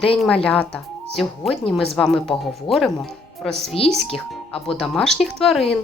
день, малята! Сьогодні ми з вами поговоримо про свійських або домашніх тварин.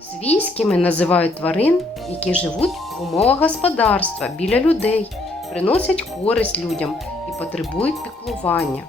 Свійськими називають тварин, які живуть в умовах господарства біля людей, приносять користь людям і потребують піклування.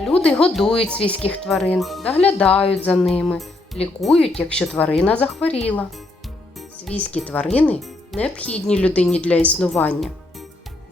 Люди годують свійських тварин, доглядають за ними, лікують, якщо тварина захворіла. Свійські тварини необхідні людині для існування.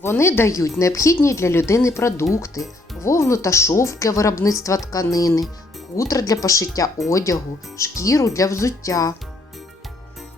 Вони дають необхідні для людини продукти, вовну та шовк для виробництва тканини, хутра для пошиття одягу, шкіру для взуття,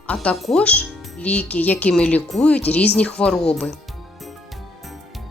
а також ліки, якими лікують різні хвороби.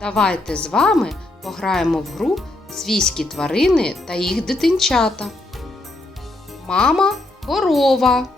Давайте з вами пограємо в гру свійські тварини та їх дитинчата. Мама корова,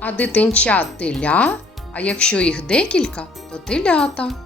а дитинчат теля, а якщо їх декілька, то телята.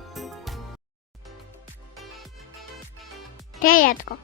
Теятко.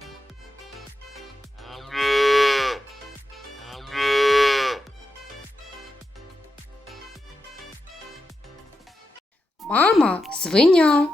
Мама свиня,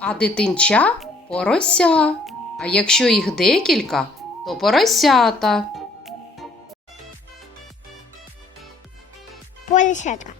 а дитинча порося. А якщо їх декілька, то поросята. Поросятка.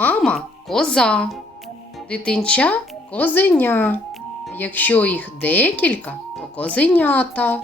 Мама коза, дитинча козеня. Якщо їх декілька, то козенята.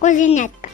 Козенятка.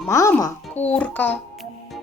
Мама курка,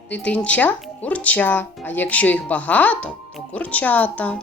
дитинча курча. А якщо їх багато, то курчата.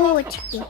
Курочки.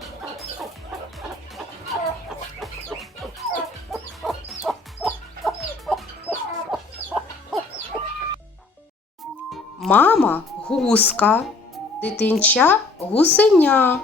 Мама гуска, дитинча гусеня.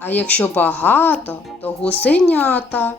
А якщо багато, то гусенята.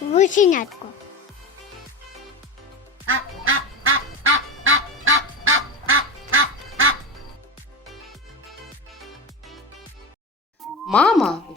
Гусенятко.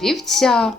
Вівця,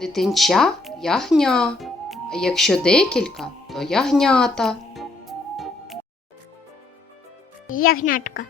дитинча ягня. А якщо декілька, то ягнята. Ягнятка.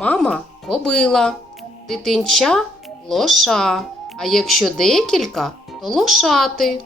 Мама кобила, дитинча лоша. А якщо декілька, то лошати.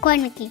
Коники.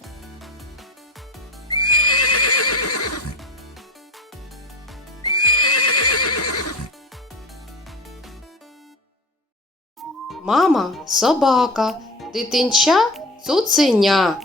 Мама собака, дитинча цуценя.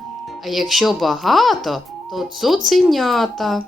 А якщо багато, то цуценята.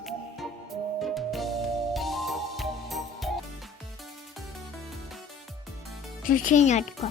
Цуценятко.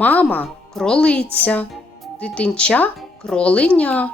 Мама кролиця, дитинча кроленя.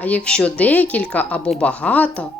А якщо декілька або багато,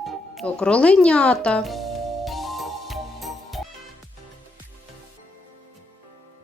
то кроленята.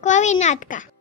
Ковінатка.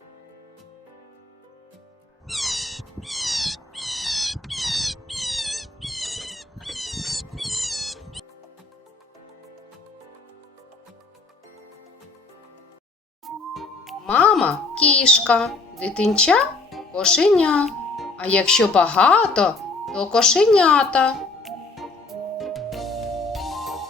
Кішка, дитинча кошеня. А якщо багато, то кошенята.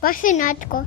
Кошенятко.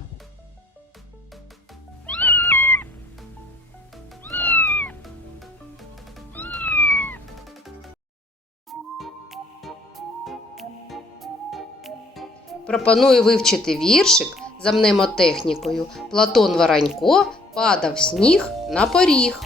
Пропоную вивчити віршик за мнемотехнікою. Платон Воронько падав сніг на поріг.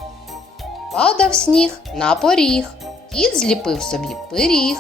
Падав сніг на поріг. Кіт зліпив собі пиріг,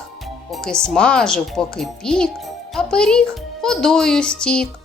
поки смажив, поки пік, а пиріг водою стік.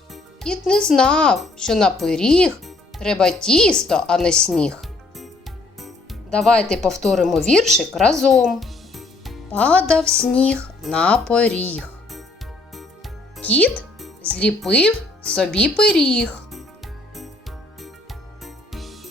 Кіт не знав, що на пиріг треба тісто, а не сніг. Давайте повторимо віршик разом. Падав сніг на поріг. Кіт зліпив собі пиріг.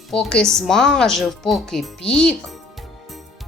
Поки смажив, поки пік,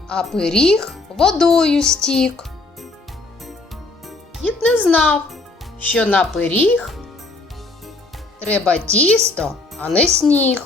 а пиріг водою стік. Кіт не знав, що на пиріг треба тісто, а не сніг.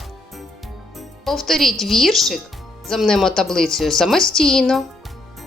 Повторіть віршик, замнемо таблицею самостійно.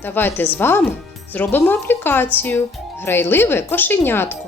Давайте з вами зробимо аплікацію Грайливе кошенятко.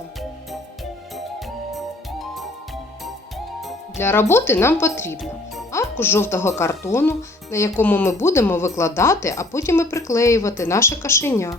Для роботи нам потрібно аркуш жовтого картону, на якому ми будемо викладати, а потім і приклеювати наше кошеня.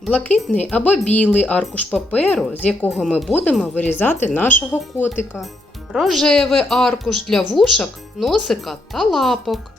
Блакитний або білий аркуш паперу, з якого ми будемо вирізати нашого котика. Рожевий аркуш для вушок, носика та лапок.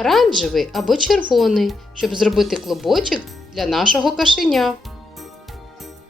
Оранжевий або червоний, щоб зробити клубочок для нашого кошеня.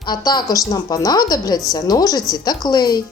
А також нам понадобляться ножиці та клей.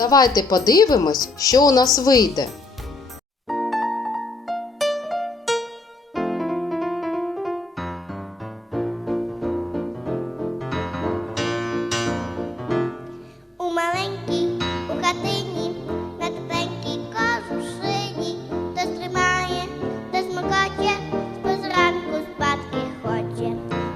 Давайте подивимось, що у нас вийде.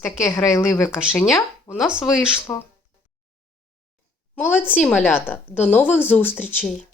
Таке грайливе кашеня у нас вийшло. Молодці, малята! До нових зустрічей!